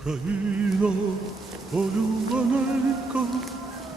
Україно, полюбаненько,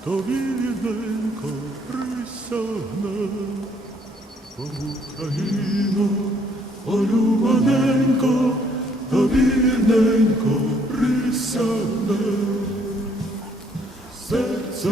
тобі рідненько присягне. Україно, полюбаненько, тобі рідненько присягне. Серця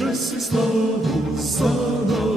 честь і славу, за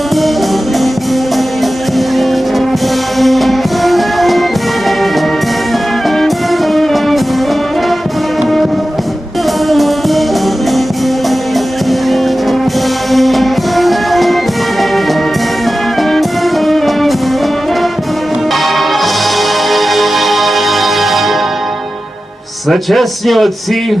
Всечесні отці,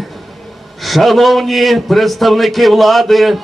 шановні представники влади,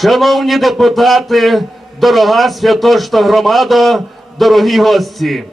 шановні депутати, дорога святошта громада, дорогі гості.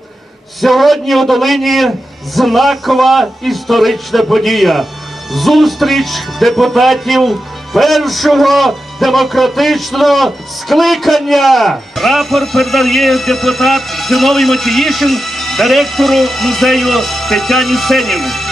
Сьогодні у долині знакова історична подія. Зустріч депутатів першого демократичного скликання. Рапорт передає депутат Зіновій Матіїшин директору музею Тетяні Сенів.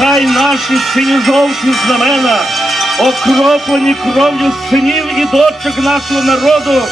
Нехай наші синьо-жовті знамена, окроплені кров'ю синів і дочок нашого народу,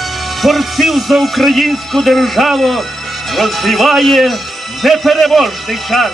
борців за українську державу, розвиває непереможний час.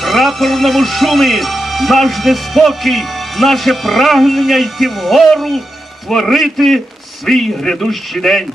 В прапорному шумі наш неспокій, наше прагнення йти вгору, творити свій грядущий день,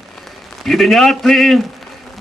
підняти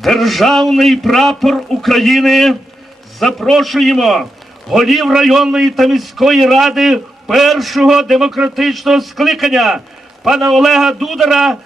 державний прапор України. Запрошуємо голів районної та міської ради першого демократичного скликання пана Олега Дудара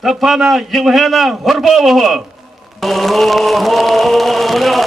та пана Євгена Горбового. Доля.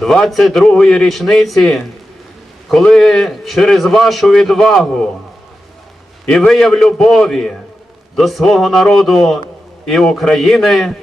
22-ї річниці, коли через вашу відвагу і вияв любові до свого народу і України,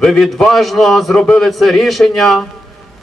ви відважно зробили це рішення,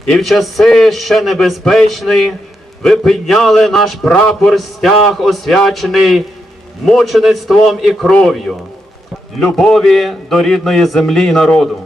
і в часи ще небезпечні ви підняли наш прапор стяг, освячений мучеництвом і кров'ю, любові до рідної землі і народу.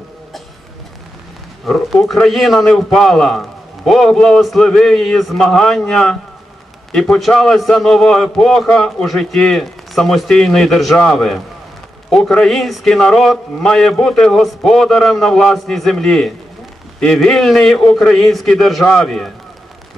Україна не впала, Бог благословив її змагання, і почалася нова епоха у житті самостійної держави. Український народ має бути господарем на власній землі і вільній українській державі.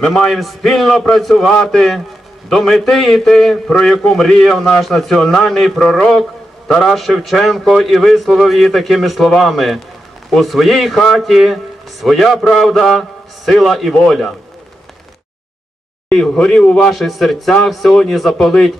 Ми маємо спільно працювати до мети йти, про яку мріяв наш національний пророк Тарас Шевченко і висловив її такими словами: у своїй хаті своя правда, сила і воля. І горів у ваших серцях сьогодні запалить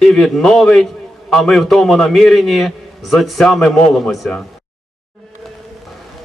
і відновить, а ми в тому наміренні з отцями молимося.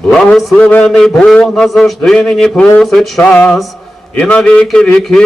Благословений Бог назавжди нині повсякчас і на віки віків.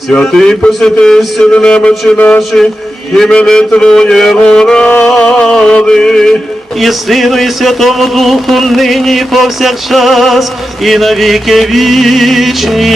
Святий посіти стіни немочі наші, імени Твоєго ради. і Сину, і Святому Духу, нині і повсякчас, і на віки вічні.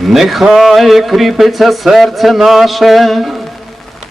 Нехай кріпиться серце наше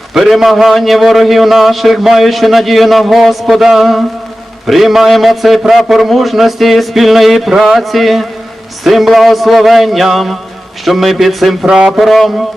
в перемаганні ворогів наших, маючи надію на Господа. Приймаємо цей прапор мужності і спільної праці з цим благословенням, що ми під цим прапором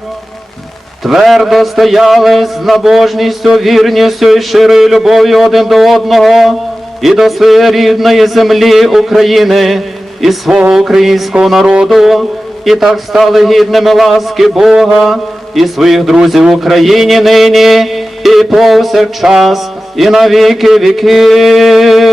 твердо стояли з набожністю, вірністю і щирою любов'ю один до одного і до своєї рідної землі України і свого українського народу, і так стали гідними ласки Бога і своїх друзів в Україні нині і повсякчас, і на віки віків.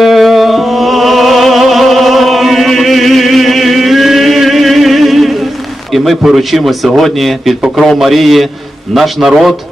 І ми поручимо сьогодні під покров Марії наш народ,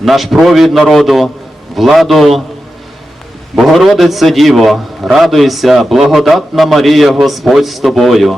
наш провід народу, владу. Богородице Діво, радуйся, благодатна Марія, Господь з тобою,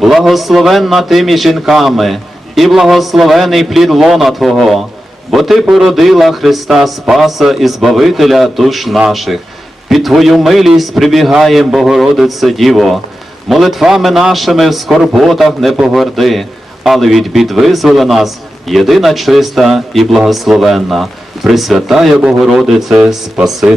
благословенна ти між жінками, і благословений плід лона Твого, бо Ти породила Христа Спаса і Збавителя душ наших. Під Твою милість прибігаєм, Богородице Діво, молитвами нашими в скорботах не погорди, але від бід визволи нас єдина чиста і благословенна. Пресвятая Богородице, спаси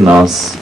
нас.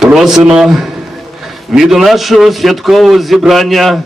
Просимо від нашого святкового зібрання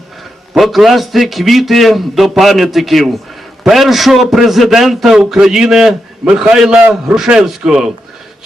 покласти квіти до пам'ятників першого президента України Михайла Грушевського.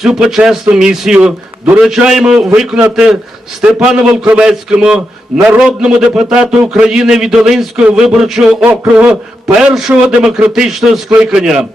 Цю почесну місію доручаємо виконати Степану Волковецькому, народному депутату України від Долинського виборчого округу першого демократичного скликання.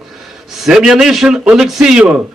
Сем'янишин Олексію,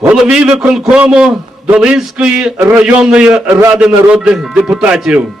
голові виконкому Долинської районної ради народних депутатів.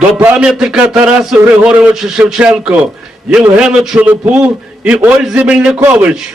До пам'ятника Тарасу Григоровичу Шевченко, Євгену Чолопу і Ользі Мельникович.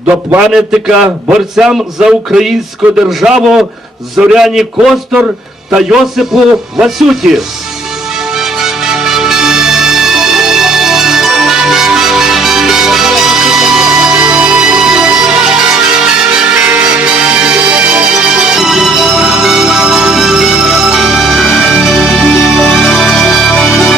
До пам'ятника борцям за українську державу Зоряні Костор та Йосипу Васюті.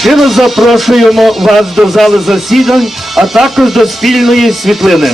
Щиро запрошуємо вас до зали засідань, а також до спільної світлини.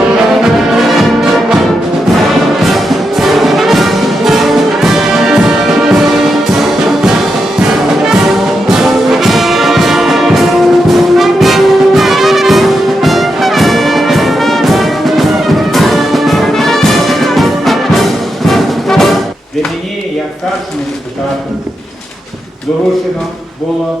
Доручено було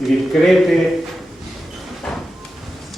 відкрити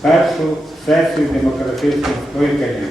першу сесію демократичного скликання.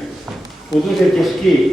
У дуже тяжкій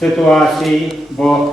ситуації, бо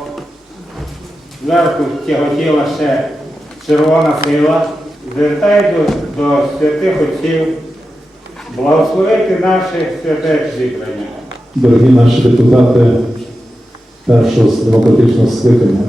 зверху тяготіла ще червона сила, звертаю до, святих отців благословити наше святе зібрання. Дорогі наші депутати першого демократичного скликання.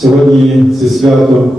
Сьогодні це свято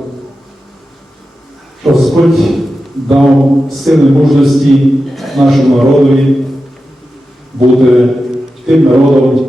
Господь дав сили мужності нашому народові бути тим народом,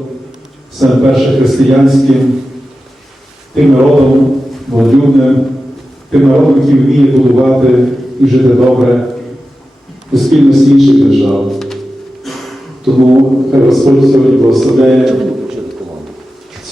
саме перше християнським, тим народом волюбним, тим народом, який вміє будувати і жити добре у спільності інших держав. Тому хай Господь сьогодні благословляє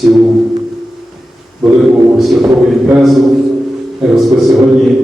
цю велику святкову імпрезу. Господь сьогодні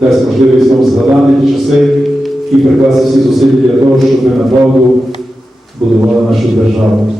дасть можливість нам згадати ті часи і прикласти всі зусилля для того, щоб ми направду будували нашу державу.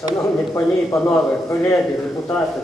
Шановні пані і панове, колеги, депутати,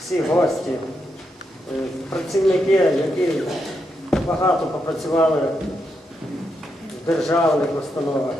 всі гості, е, працівники, які багато попрацювали в державних установах.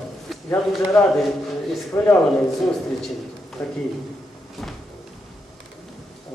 Я дуже радий і схвильований зустрічі такій.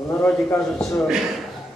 В народі кажуть, що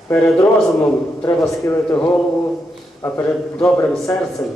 перед розумом треба схилити голову, а перед добрим серцем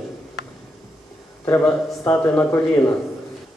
треба стати на коліна.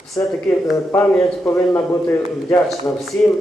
Все-таки е, пам'ять повинна бути вдячна всім,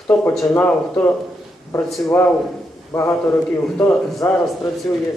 хто починав, хто працював багато років, хто зараз працює.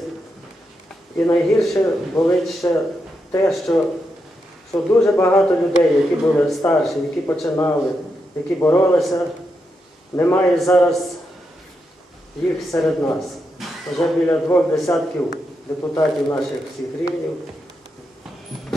І найгірше болить ще те, що що дуже багато людей, які були старші, які починали, які боролися, немає зараз їх серед нас. Вже біля двох десятків депутатів наших всіх рівнів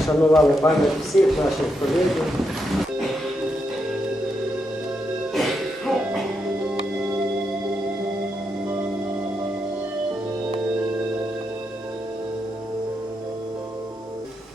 шанували пам'ять всіх наших колегів.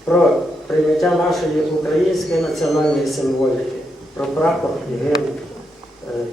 про прийняття нашої української національної символіки, про прапор і гімн, е,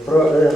про, е,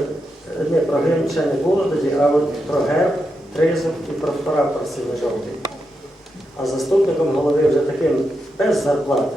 не, про ще не було тоді, а от про герб, тризуб і про прапор синьо-жовтий. А заступником голови вже таким без зарплати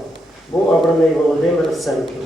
був обраний Володимир Семків.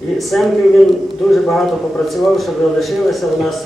І Семків він дуже багато попрацював, щоб лишилися у нас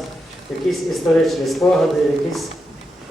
якісь історичні спогади, якісь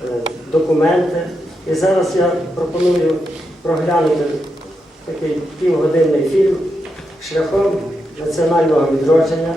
е, документи. І зараз я пропоную проглянути такий півгодинний фільм шляхом національного відродження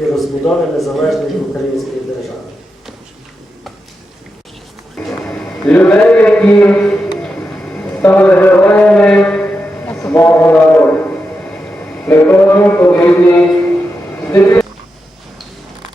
і розбудови незалежної української держави. людей, які стали героями свого народу. Ми кожен повинні.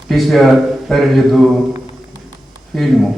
Після перегляду фільму,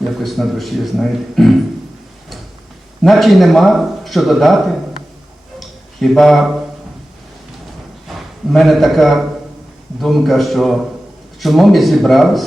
якось на душі, знаєте, наче й нема що додати. Хіба в мене така думка, що чому ми зібрались,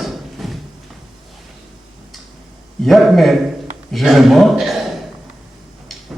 як ми живемо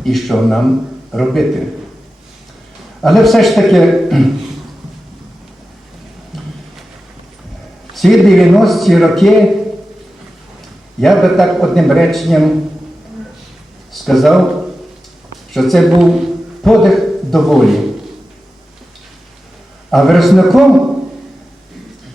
і що нам робити. Але все ж таки Ці 90-ті роки, я би так одним реченням сказав, що це був подих до волі. А виразником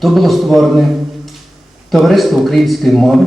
то було створене Товариство української мови,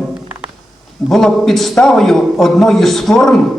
було підставою одної з форм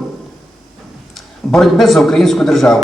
боротьби за українську державу.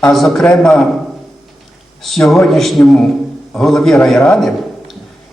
А зокрема, сьогоднішньому голові райради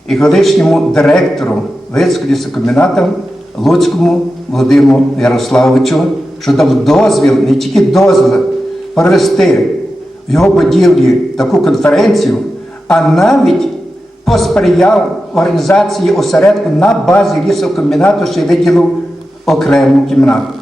і колишньому директору Вицького лісокомбіната Луцькому Володимиру Ярославовичу, що дав дозвіл, не тільки дозвіл провести його будівлі таку конференцію, а навіть посприяв організації осередку на базі лісокомбінату, що виділив окрему кімнату.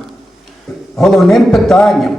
Головним питанням,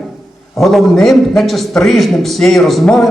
головним значить, стрижнем всієї розмови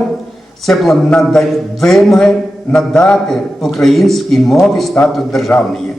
це було нада- вимоги надати українській мові статус державної.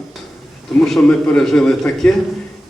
Тому що ми пережили таке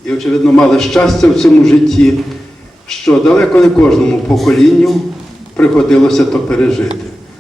і, очевидно, мали щастя в цьому житті, що далеко не кожному поколінню приходилося то пережити.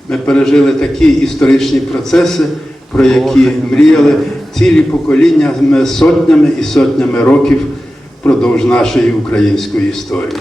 Ми пережили такі історичні процеси, про які мріяли цілі покоління ми сотнями і сотнями років впродовж нашої української історії.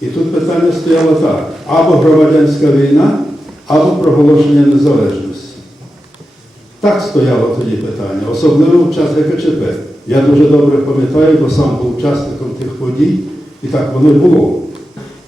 І тут питання стояло так: або громадянська війна, або проголошення незалежності. Так стояло тоді питання, особливо в час ГКЧП. Я дуже добре пам'ятаю, бо сам був учасником тих подій, і так воно було.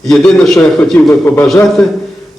Єдине, що я хотів би побажати,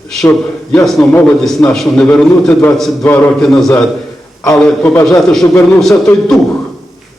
щоб ясно молодість нашу не вернути 22 роки назад, але побажати, щоб вернувся той дух.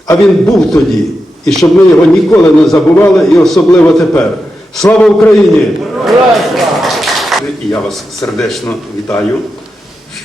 А він був тоді. І щоб ми його ніколи не забували, і особливо тепер. Слава Україні! І я вас сердечно вітаю,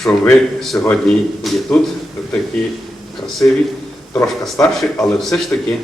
що ви сьогодні є тут, такі красиві, трошки старші, але все ж таки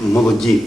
молоді.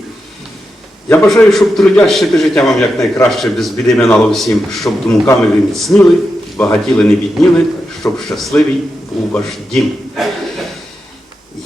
Я бажаю, щоб трудяще те життя вам якнайкраще без біди минало всім, щоб думками ви міцніли, багатіли, не бідніли, щоб щасливий був ваш дім.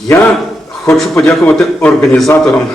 Я хочу подякувати організаторам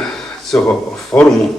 цього форуму